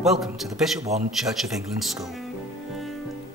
welcome to the Bishop Wand Church of England School.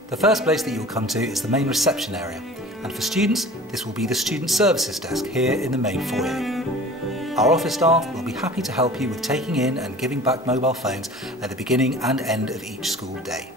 The first place that you'll come to is the main reception area, and for students, this will be the Student Services desk here in the main foyer. Our office staff will be happy to help you with taking in and giving back mobile phones at the beginning and end of each school day.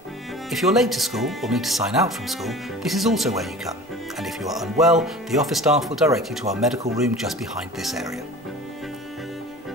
If you're late to school or need to sign out from school, this is also where you come, and if you are unwell, the office staff will direct you to our medical room just behind this area.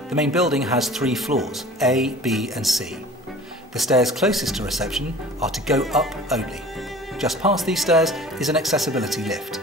The main building has three floors, A, B and C. The stairs closest to reception are to go up only. Just past these stairs is an accessibility lift.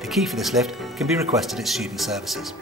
The key for this lift can be requested at Student Services.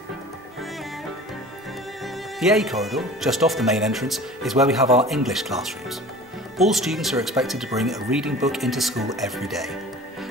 The A corridor, just off the main entrance, is where we have our English classrooms. All students are expected to bring a reading book into school every day.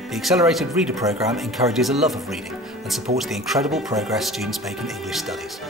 The Accelerated Reader programme encourages a love of reading and supports the incredible progress students make in English studies.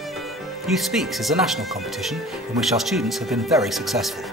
Youth Speaks is a national competition in which our students have been very successful.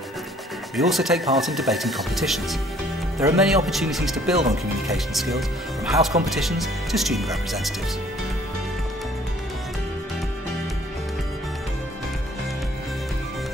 We also take part in debating competitions. There are many opportunities to build on communication skills, from house competitions to student representatives.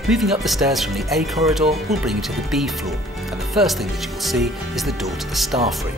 Moving up the stairs from the A corridor will bring you to the B floor, and the first thing that you will see is the door to the staff room.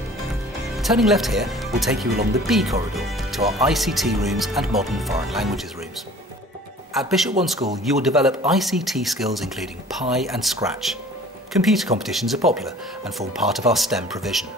Turning left here will take you along the B corridor to our ICT rooms and modern foreign languages rooms. At Bishop Wand School, you will develop ICT skills including Pi and Scratch. Computer competitions are popular and form part of our STEM provision.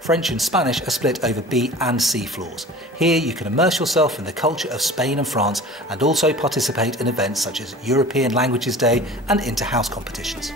French and Spanish are split over B and C floors. Here you can immerse yourself in the culture of Spain and France and also participate in events such as European Languages Day and inter-house competitions.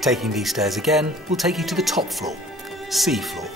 Taking these stairs again will take you to the top floor, C floor.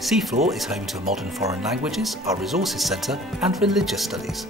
C floor is home to modern foreign languages, our resources centre and religious studies.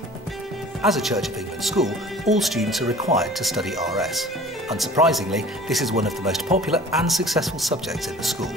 As a Church of England school, all students are required to study RS. Unsurprisingly, this is one of the most popular and successful subjects in the school.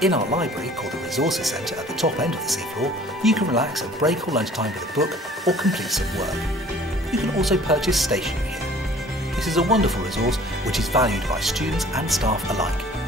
In our library, called the Resources Centre at the top end of the C floor, you can relax at break or lunchtime with a book or complete some work. You can also purchase stationery here. This is a wonderful resource which is valued by students and staff alike.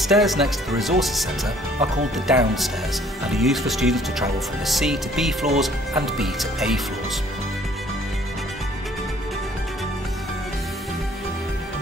Stairs next to the Resources Centre are called the downstairs and are used for students to travel from the C to B floors and B to A floors.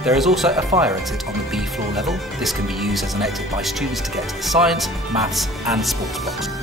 There is also a fire exit on the B floor level. This can be used as an exit by students to get to the science, maths and sports blocks.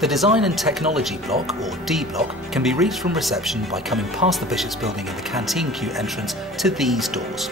The Design and Technology block, or D block, can be reached from reception by coming past the Bishop's building in the canteen queue entrance to these doors.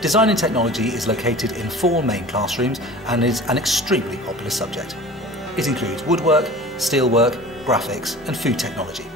Design and Technology is located in four main classrooms and is an extremely popular subject. It includes woodwork, steelwork, graphics and food technology.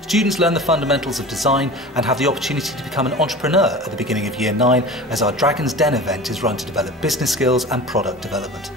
Students learn the fundamentals of design and have the opportunity to become an entrepreneur at the beginning of Year 9 as our Dragon's Den event is run to develop business skills and product development.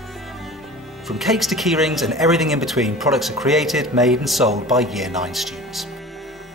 From cakes to keyrings and everything in between, products are created, made and sold by Year 9 students.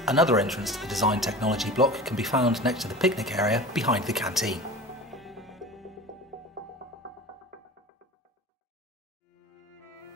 Another entrance to the Design Technology block can be found next to the picnic area behind the canteen.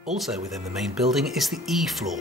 Also within the main building is the E floor.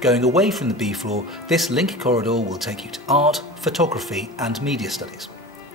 Going away from the B floor, this link corridor will take you to art, photography and media studies.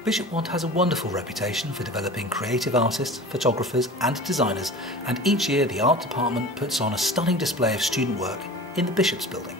Bishop Wand has a wonderful reputation for developing creative artists, photographers and designers and each year the art department puts on a stunning display of student work in the Bishop's building.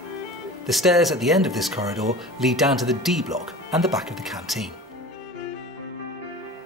The stairs at the end of this corridor lead down to the D block and the back of the canteen.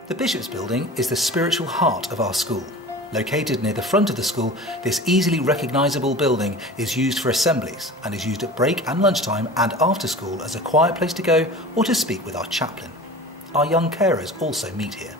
The Bishop's building is the spiritual heart of our school. Located near the front of the school, this easily recognisable building is used for assemblies and is used at break and lunchtime and after school as a quiet place to go or to speak with our chaplain. Our young carers also meet here.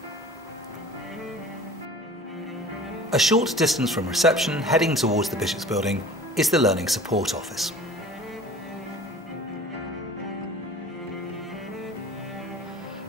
A short distance from reception, heading towards the Bishop's building, is the Learning Support Office.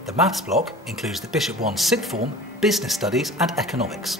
The maths block includes the Bishop Wand Sixth Form, Business Studies and Economics.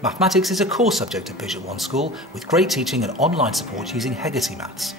Mathematics is a core subject at Bishop Wand School with great teaching and online support using Hegarty Maths.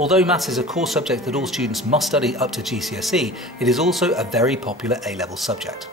Although maths is a core subject that all students must study up to GCSE, it is also a very popular A-level subject.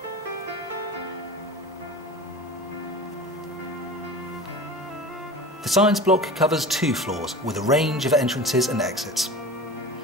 The science block covers two floors with a range of entrances and exits.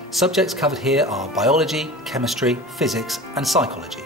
Subjects covered here are biology, chemistry, physics and psychology.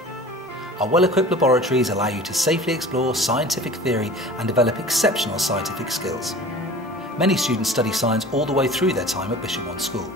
Our well-equipped laboratories allow you to safely explore scientific theory and develop exceptional scientific skills. Many students study science all the way through their time at Bishop Wand School.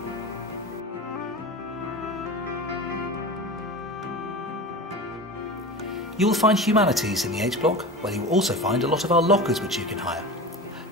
You will find humanities in the H block, where you will also find a lot of our lockers which you can hire.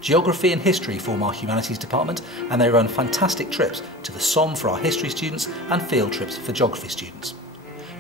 Geography and history form our humanities department and they run fantastic trips to the Somme for our history students and field trips for geography students.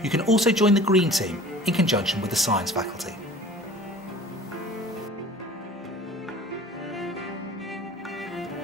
You can also join the Green Team in conjunction with the Science faculty.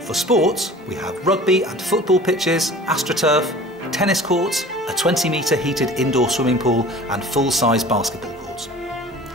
For sports, we have rugby and football pitches, AstroTurf, tennis courts, a 20 metre heated indoor swimming pool and full-size basketball courts.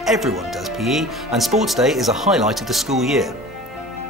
Everyone does PE and Sports Day is a highlight of the school year.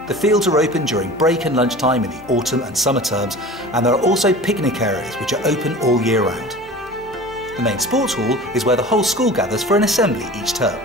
The fields are open during break and lunchtime in the autumn and summer terms and there are also picnic areas which are open all year round. The main sports hall is where the whole school gathers for an assembly each term.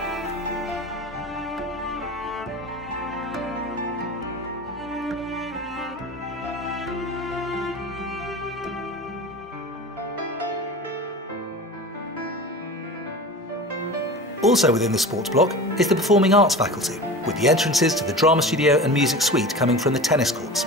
Also within the sports block is the Performing Arts faculty, with the entrances to the drama studio and music suite coming from the tennis courts.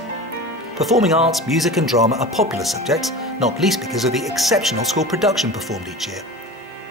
Performing arts, music and drama are popular subjects, not least because of the exceptional school production performed each year.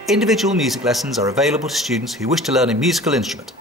Individual music lessons are available to students who wish to learn a musical instrument.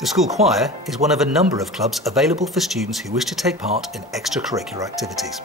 The school choir is one of a number of clubs available for students who wish to take part in extracurricular activities.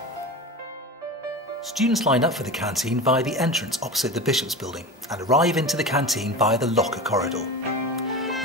Students line up for the canteen via the entrance opposite the Bishop's building and arrive into the canteen via the locker corridor.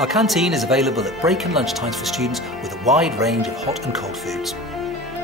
Our canteen is available at break and lunch times for students with a wide range of hot and cold foods.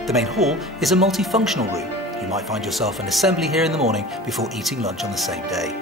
The main hall is a multifunctional room. You might find yourself an assembly here in the morning before eating lunch on the same day.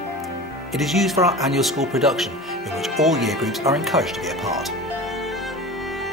It is used for our annual school production in which all year groups are encouraged to be a part.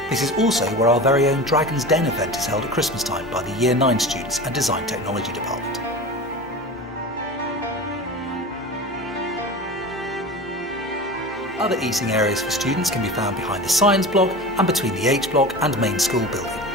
This is also where our very own Dragon's Den event is held at Christmas time by the Year 9 students and Design Technology Department. Other eating areas for students can be found behind the Science block and between the H block and main school building.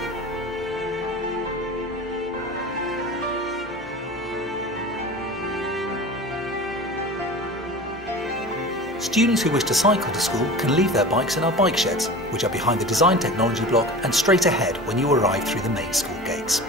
Students who wish to cycle to school can leave their bikes in our bike sheds, which are behind the Design Technology block and straight ahead when you arrive through the main school gates.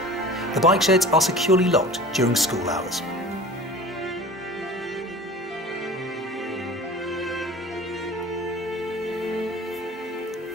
The bike sheds are securely locked during school hours.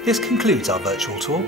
This concludes our virtual tour.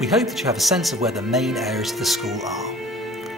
We hope that you have a sense of where the main areas of the school are.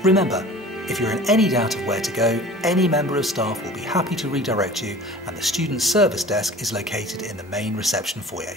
Remember, if you're in any doubt of where to go, any member of staff will be happy to redirect you and the Student Service Desk is located in the main reception foyer.